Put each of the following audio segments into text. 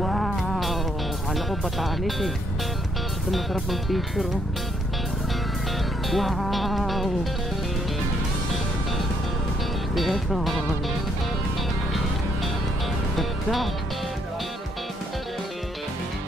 Wow! Akala ko Batanes eh. Ito masarap ang picture oh. Wow! Quezon! Ganda!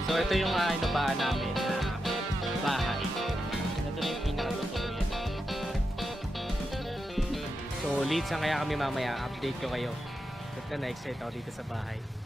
So ito yung uh, inabaan namin na bahay. Na yung pinakatutuloy. So late sa kaya kami mamaya. Update ko kayo. Basta na-excite ako dito sa bahay.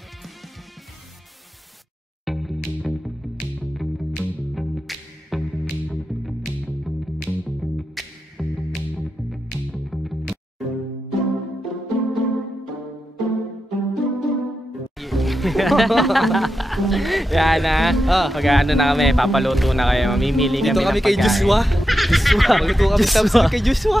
Yan na. Ah. Pag ano na kami, papaluto na kayo. Mamimili kami Dito kami ng kay pagkain. Joshua. Joshua. Dito kami Joshua. kay Joshua.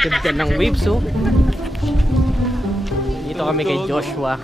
Ganda ng waves oh. Dito kami kay Joshua.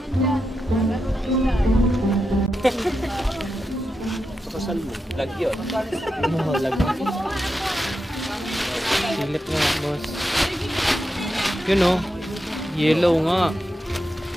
Lagyon. Oh, lag. Silip nga, boss. Yun oh. Yellow nga.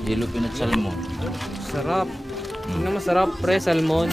Yellow peanut salmon. Sarap. Tingnan masarap, pre, salmon.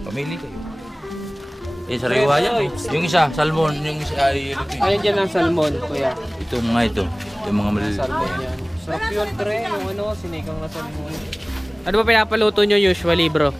Pamili kayo. Eh, sariwa yan eh. Yung isa, salmon. Yung isa ay. Ano dyan ang salmon, kuya? Ito mga ito. Yung mga maliliit. Salmon yan. Sarap yun, pre. Yung ano, sinigang na salmon. Ano ba pinapaluto nyo usually, bro?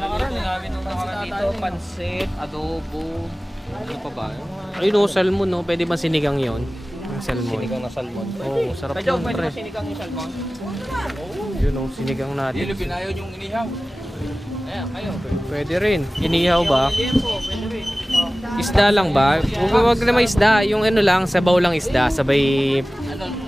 Nakaraan namin nung nakaraan dito. Pansit, adobo. Ano pa ba? Ayun oh, salmon no. Pwede ba sinigang yon? Ang salmon. Sinigang na salmon. Oo, sarap Medyo yun, pwede pre. ba sinigang yung salmon? Yun oh, sinigang natin. Peanut, ayaw yung inihaw. Ayan, kayo. Pwede rin. Inihaw ba? Liempo, pwede rin. Isda lang ba? Huwag wag naman isda. Yung ano lang, sabaw lang isda. Sabay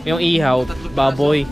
yung ihaw, baboy.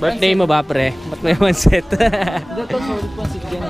Birthday mo ba, pre? Ba't may one set? Dito, solid po si Jen.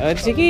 oh, sige.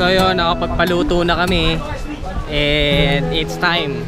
So yun, nakapagpaluto na kami. And it's time.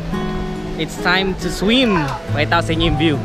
It's time to swim. Pakita ko sa inyo yung view.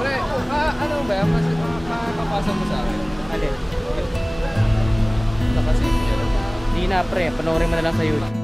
Pre, ano ba yan? Mas makapapasok mo sa akin. Alin? Nakasave yun. Hindi na pre, panoorin mo na lang sa YouTube.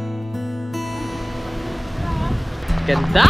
Ganda!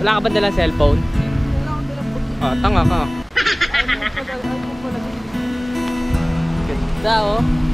Wala ka ba dalang cellphone? Ah, tanga ka. Ganda oh.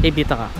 Ibita ka.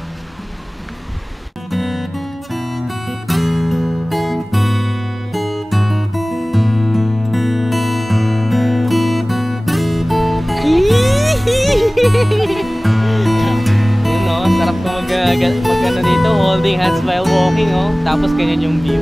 Yun oh, sarap ko mag, mag, mag ano dito, holding hands while walking oh. Tapos ganyan yung view.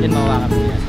Yan mawakan mo yan.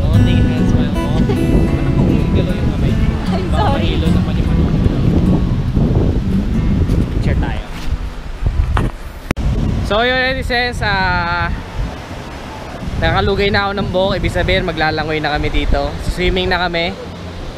Holding hands while walking. Ano kung galaw yung kamay? I'm sorry. Baka naman So yun, netizens, ah... Nakalugay na ako ng buhok, ibig sabihin maglalangoy na kami dito. Swimming na kami.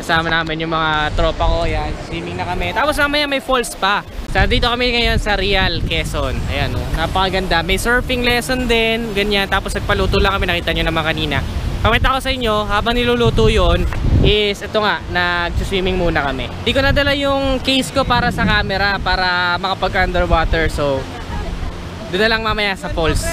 Kasama namin yung mga tropa ko, yan. Swimming na kami. Tapos mamaya may falls pa. So dito kami ngayon sa Real, Quezon. Ayan oh, napakaganda. May surfing lesson din, ganyan. Tapos nagpaluto lang kami, nakita nyo naman kanina. Pamita ko sa inyo, habang niluluto yon is ito nga, nag-swimming muna kami. Di ko nadala yung case ko para sa camera, para makapag-underwater. So, doon na lang mamaya sa falls.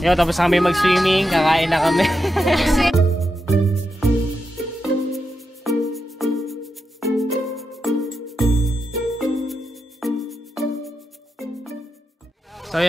Yo, tapos kami mag-swimming, kakain na kami.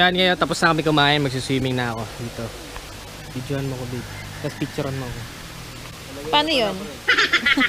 yan ngayon, tapos na kami kumain, mag-swimming na ako dito. Videoan mo ko, babe. Tapos picturean mo ako. Paano yun?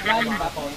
Lalim ba po?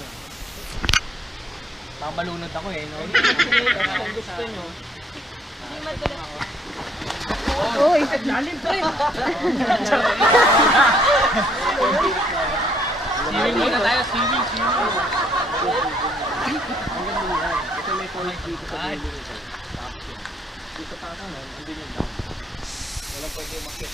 Pabalunod ako eh. No? Kung gusto nyo. Uy, Lalim pa rin. Swimming muna tayo, swimming, swimming.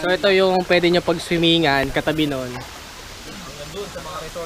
So ito yung pwede nyo pag-swimmingan, katabi nun.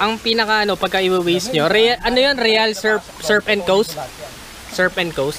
Ang pinaka ano, pagka i-waste nyo, real, ano yun, real surf, surf and coast? Surf and coast?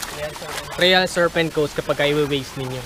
Real surf and coast kapag i-waste ninyo.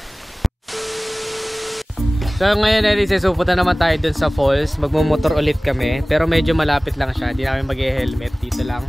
So ngayon Elise, supunta naman tayo dun sa falls. Magmumotor ulit kami. Pero medyo malapit lang siya. Hindi namin mag-helmet. Dito lang.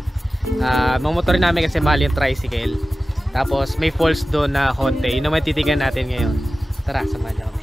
Ah, mamotor namin kasi mahal yung tricycle. Tapos may falls doon na konti. Yun naman titigan natin ngayon. Tara, samahan niyo kami.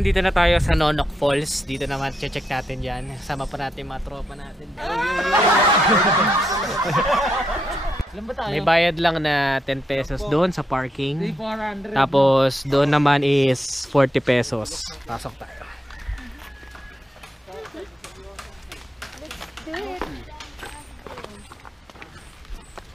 So ayan, dito na tayo sa Nonok Falls. Dito naman, check natin yan. Sama pa natin mga tropa natin. May bayad lang na 10 pesos doon sa parking. Tapos doon naman is 40 pesos. Pasok tayo.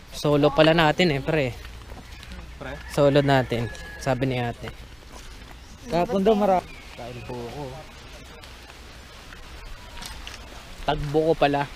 Solo pala natin eh, pre. Solo natin, sabi ni ate. Kapon daw marami. Kain po ako. Tagbo ko pala.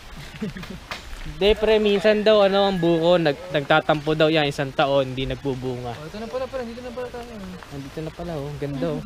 Hindi pre, minsan daw ano ang buko, nag, nagtatampo daw yan isang taon, hindi nagbubunga. Oh, ito na pala pala, dito na pala tayo. Nandito na pala oh, ganda oh.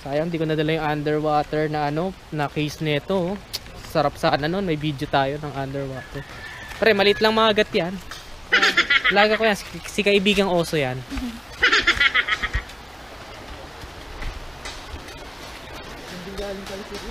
Sayang di ko nadala yung underwater na ano, na case nito oh. Sarap sana nun, may video tayo ng underwater. Pre, maliit lang mga agat yan. Laga ko yan, si, si kaibigang oso yan.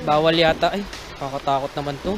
Bawal yata. Ay, kakatakot naman to.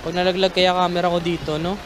Pag nalaglag kaya camera ko dito, no?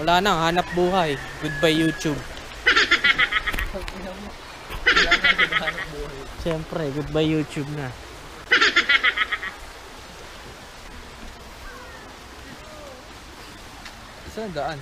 Wala na, hanap buhay. Goodbye YouTube. Siyempre, goodbye YouTube na. Saan daan?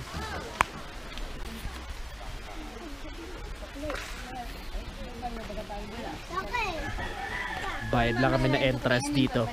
Bayad lang kami ng entrance dito.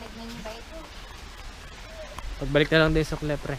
Pagbalik na lang din sa sukle, pre.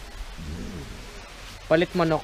Palit manok.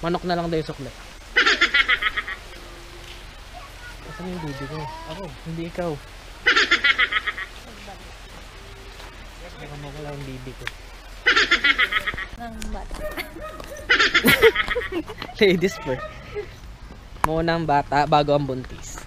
Manok na lang din sa sukle. Asan yung bibi ko? Ako, hindi ikaw. Baka mo ko lang yung bibi ko. Bata. Ladies first. Muna ang bata bago ang buntis.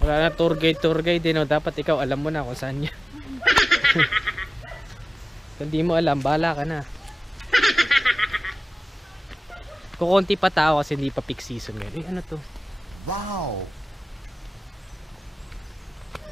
Wala na tour guide, tour guide din. No? Dapat ikaw alam mo na kung saan niya. Kung di mo alam, bala ka na. Kukunti pa tao kasi hindi pa peak season ngayon. Eh, ano to? Wow!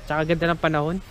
Tsaka ganda ng panahon.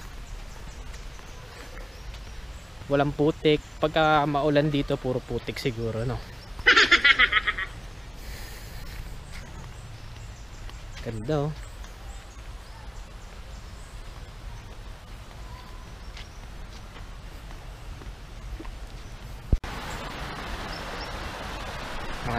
Walang putik. Pagka maulan dito, puro putik siguro, no? Ganda, oh.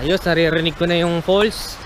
Ayos, naririnig ko na yung falls.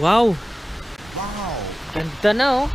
Wow! Wow! Ganda na oh.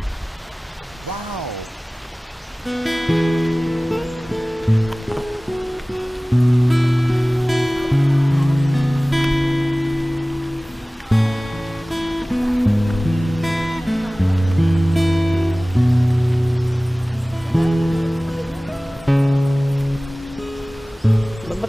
Ba't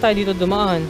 tayo dito dumaan?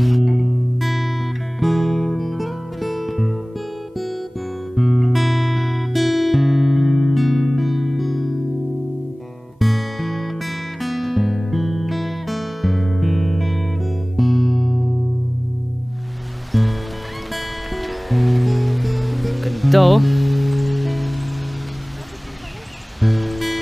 Ganda oh.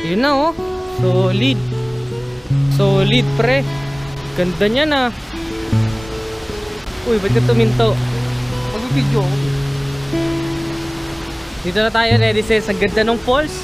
Yun na oh. Solid. Solid pre. Ganda niya na. Uy, ba't ka tuminto? Mag-video ako. Dito na tayo, Edisens. Ang ganda ng falls.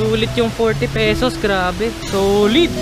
Sulit yung 40 pesos. Grabe. Solid.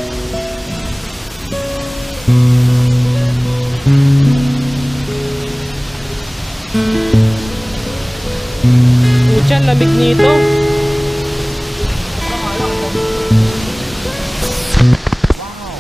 Pucha, lamig nito.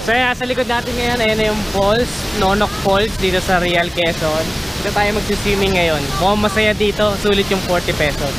So yan, sa likod natin ngayon, ayan na yung falls, Nonok Falls dito sa Real Quezon. Dito tayo mag-swimming ngayon. Mukhang masaya dito, sulit yung 40 pesos.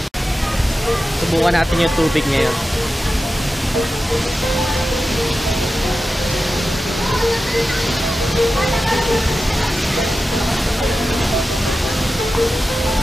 Subukan natin yung tubig ngayon.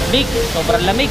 Lamig, sobrang lamig.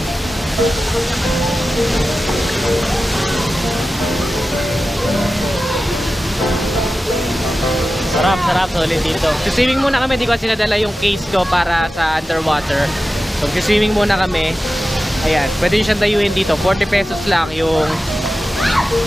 Sarap, sarap solid dito. Swimming muna kami, di ko kasi nadala yung case ko para sa underwater. So, swimming muna kami. Ayan, pwede nyo siyang dayuhin dito. 40 pesos lang yung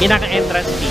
pinaka-entrance fee.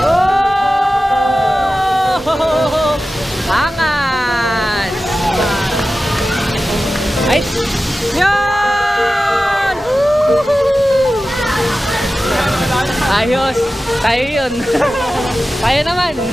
Oh! Angas! Ay! Yan! Ayos! Tayo yun! Tayo naman!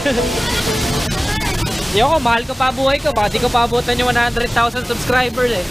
Ko, mahal ko pa buhay ko. Baka di ko pa abutan yung 100,000 subscribers eh.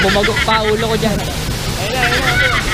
Bumagok pa ulo ko dyan. Ayun na, ayun na.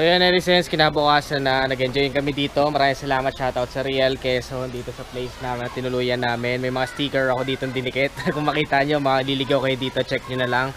So yun, Erisens, kinabukasan na nag-enjoy kami dito. Maraming salamat, shoutout sa Real Quezon dito sa place na tinuluyan namin. May mga sticker ako dito dinikit. Kung makita nyo, maliligaw kayo dito, check nyo na lang.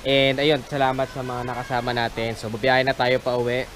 And ayun, salamat sa mga nakasama natin. So babiyahin na tayo pa uwi.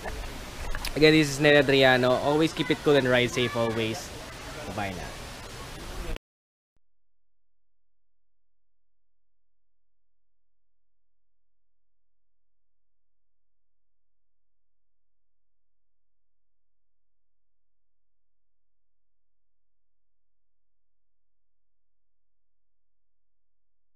Again, this is Ned Adriano. Always keep it cool and ride safe always. Bye na.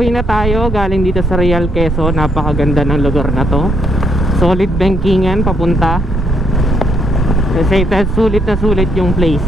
Pauwi na tayo galing dito sa Real Quezon. Napakaganda ng lugar na to. Solid bankingan papunta. Excited, sulit na sulit yung place.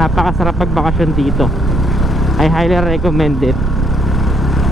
Napakasarap magbakasyon dito. I highly recommend it.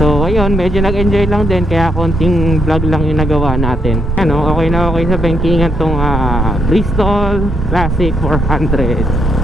So ayun, medyo nag-enjoy lang din kaya konting vlog lang yung nagawa natin. Ano, okay na okay sa bankingan tong ah, Bristol Classic 400.